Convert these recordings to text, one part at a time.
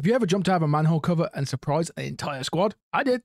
Have you ever jumped out of a manhole cover and surprised the entire squad? I did.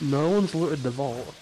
No one's looted the vault.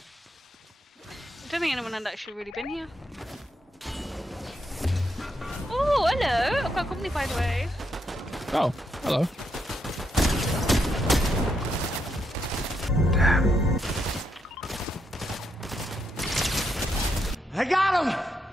I don't think anyone had actually really been here. Oh, hello! I've got company by the way. Oh, hello. Damn. I got him!